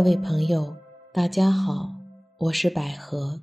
各位朋友，大家好，我是百合，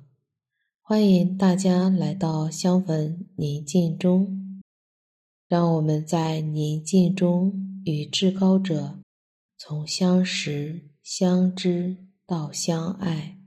欢迎大家来到香焚宁静中，让我们在宁静中与至高者从相识、相知到相爱。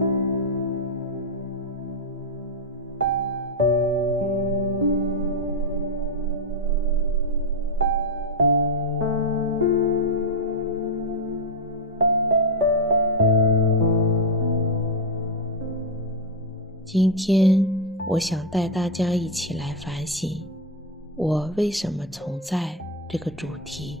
今天，我想带大家一起来反省“我为什么存在”这个主题。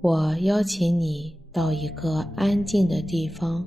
我邀请你到一个安静的地方，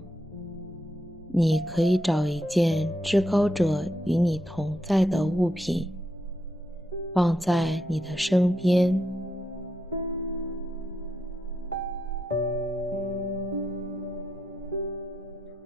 你可以找一件至高者与你同在的物品，放在你的身边。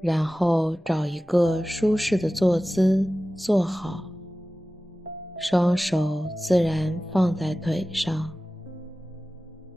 然后找一个舒适的坐姿坐好，双手自然放在腿上，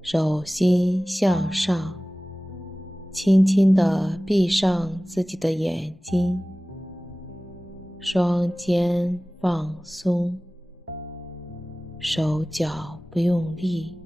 手心向上，轻轻地闭上自己的眼睛，双肩放松，手脚不用力。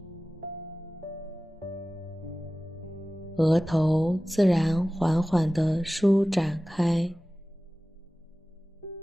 额头自然缓缓地舒展开，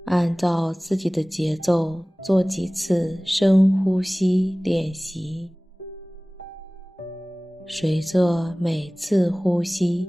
按照自己的节奏做几次深呼吸练习。随着每次呼吸，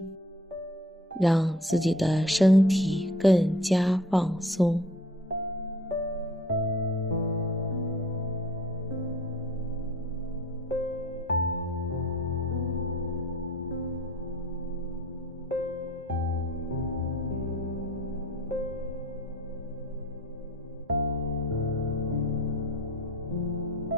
让自己的身体更加放松。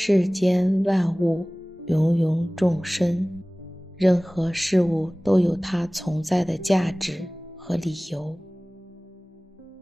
世间万物，芸芸众生，任何事物都有它存在的价值和理由。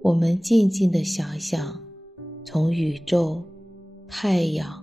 我们静静地想想，从宇宙、太阳、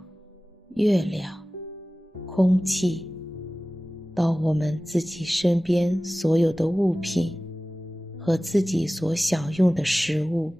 月亮、空气，到我们自己身边所有的物品和自己所享用的食物，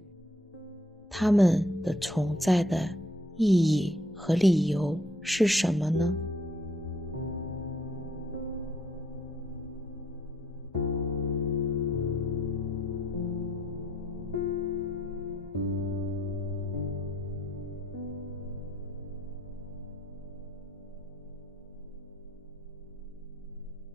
它们的存在的意义。和理由是什么呢？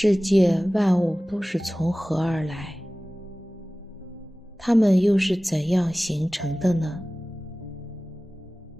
世界万物都是从何而来？它们又是怎样形成的呢？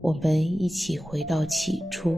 我们一起回到起初，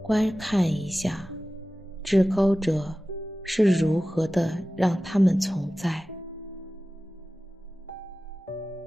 观看一下至高者是如何的让它们存在。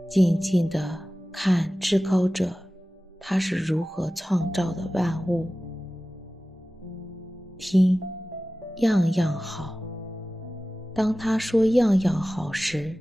静静的看至高者，他是如何创造的万物。听。样样好。当他说“样样好”时，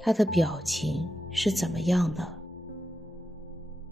他的表情是怎么样的？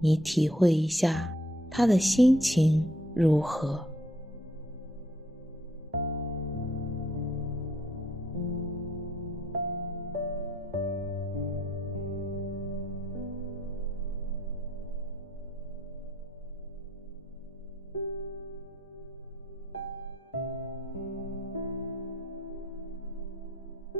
你体会一下他的心情如何？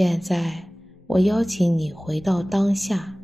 现在，我邀请你回到当下，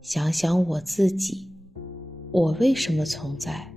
想想我自己，我为什么存在？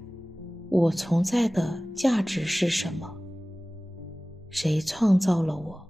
我存在的价值是什么？谁创造了我？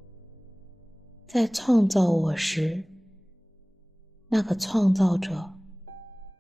在创造我时，那个创造者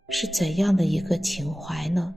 是怎样的一个情怀呢？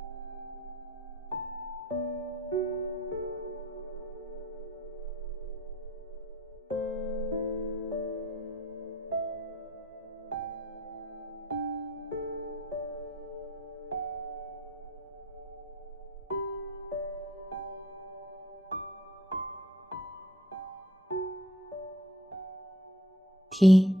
听，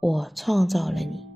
我创造了你，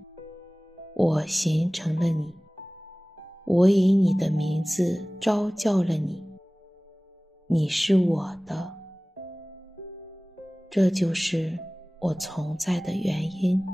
我形成了你，我以你的名字招叫了你，你是我的，这就是我存在的原因。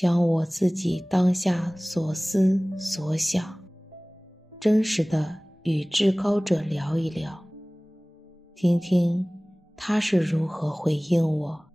将我自己当下所思所想，真实的与至高者聊一聊，听听他是如何回应我。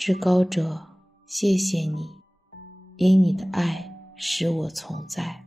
至高者，谢谢你，因你的爱使我存在，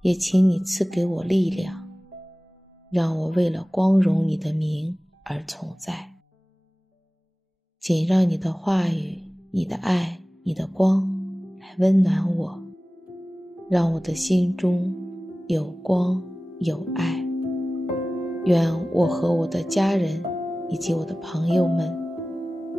也请你赐给我力量，让我为了光荣你的名而存在。请让你的话语、你的爱、你的光来温暖我，让我的心中有光有爱。愿我和我的家人以及我的朋友们。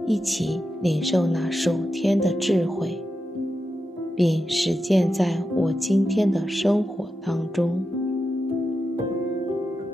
一起领受那属天的智慧，并实践在我今天的生活当中。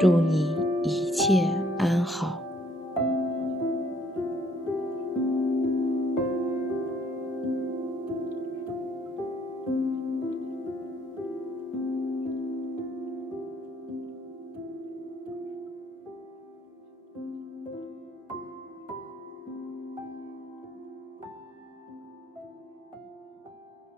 祝你一切安好。